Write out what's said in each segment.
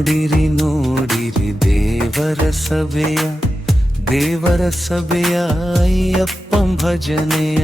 ನೋಡಿರಿ ನೋಡಿರಿ ದೇವರ ಸಭೆಯ ದೇವರ ಸಭೆಯ ಅಯ್ಯಪ್ಪ ಭಜನೆಯ.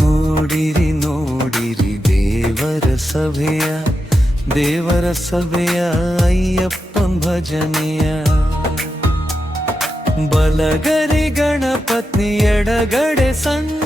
ನೋಡಿರಿ ನೋಡಿರಿ ದೇವರ ಸಭೆಯ ದೇವರ ಸಭೆಯ ಅಯ್ಯಪ್ಪ ಭಜನೆಯ. ಬಲಗರಿ ಗಣಪತಿ ಎಡಗಡೆ ಸಣ್ಣ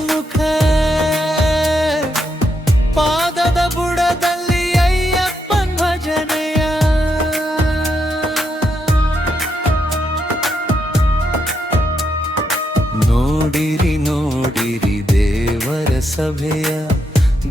ನೋಡಿರಿ ನೋಡಿರಿ ದೇವರ ಸಭೆಯ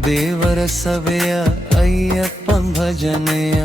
ದೇವರ ಸಭೆಯ ಅಯ್ಯಪ್ಪ ಭಜನೆಯ.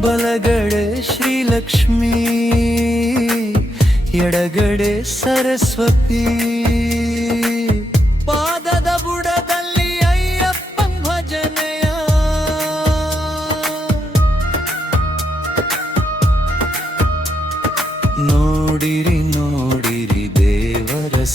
ಬಲಗಡೆ ಶ್ರೀಲಕ್ಷ್ಮೀ ಎಡಗಡೆ ಸರಸ್ವತಿ.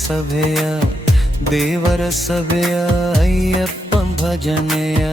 ಸಭೆಯ, ದೇವರ ಸಭೆಯ, ಅಯ್ಯಪ್ಪ ಭಜನೆಯ.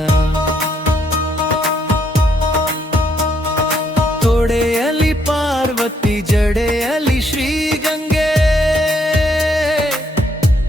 ತೊಡೆಯಲಿ ಪಾರ್ವತಿ ಜಡೆಯಲಿ ಶ್ರೀ ಗಂಗೆ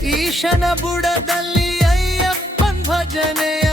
ಈಶನ ಬುಡದಲ್ಲಿ ಅಯ್ಯಪ್ಪನ್ ಭಜನೆಯ.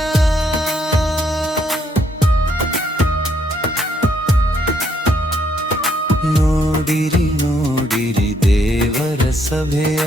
ನೋಡಿರಿ ನೋಡಿರಿ ದೇವರ ಸಭೆಯ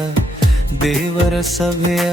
ದೇವರ ಸಭೆಯ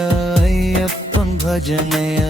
ಅಯ್ಯಪ್ಪನ್ ಭಜನೆಯ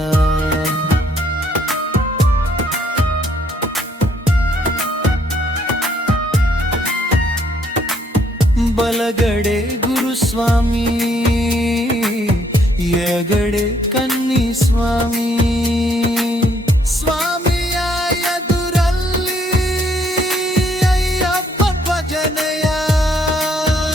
ಬಲಗಡೆ ಗುರುಸ್ವಾಮಿ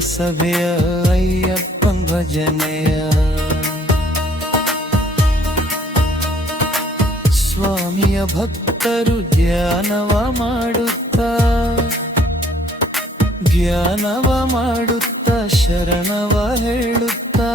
ಸಭೆಯ ಅಯ್ಯಪ್ಪನ್ ಭಜನೆಯ ಸ್ವಾಮಿಯ ಭಕ್ತರು ಧ್ಯಾನವ ಮಾಡುತ್ತಾ ಧ್ಯಾನವ ಮಾಡುತ್ತಾ ಶರಣವ ಹೇಳುತ್ತಾ.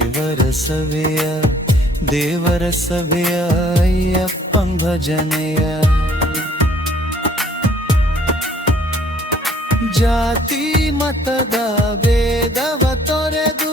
ದೇವರ ಸಭೆಯ ದೇವರ ಸಭೆಯ ಅಯ್ಯಪ್ಪನ್ ಭಜನೆಯ ಜಾತಿ ಮತದ ಭೇದವ ತೊರೆದು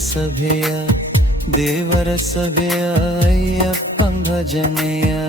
ಸಭೆಯ ದೇವರ ಸಭೆಯ ಅಯ್ಯಪ್ಪನ್ ಭಜನೆಯ.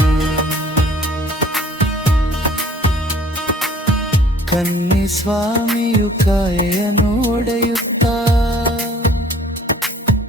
ಕನ್ನಿ ಸ್ವಾಮಿಯು ಕಾಯನು ನೋಡೆಯುತ್ತ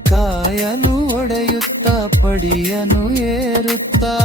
ಕಾಯನು ಒಡೆಯುತ್ತ ಪಡಿಯನು ಏರುತ್ತಾ.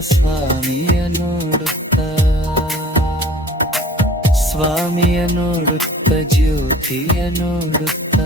ಸ್ವಾಮಿಯ ನೋಡುತ್ತ. ಸ್ವಾಮಿಯ ನೋಡುತ್ತ ಜ್ಯೋತಿಯ ನೋಡುತ್ತ.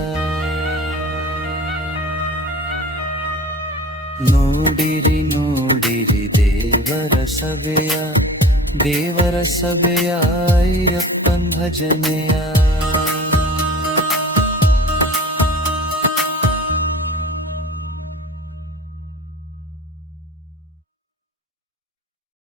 ನೋಡಿರಿ ನೋಡಿರಿ ದೇವರ ಸಭೆಯ ದೇವರ ಸಭೆಯ ಅಯ್ಯಪ್ಪನ್ ಭಜನೆಯ.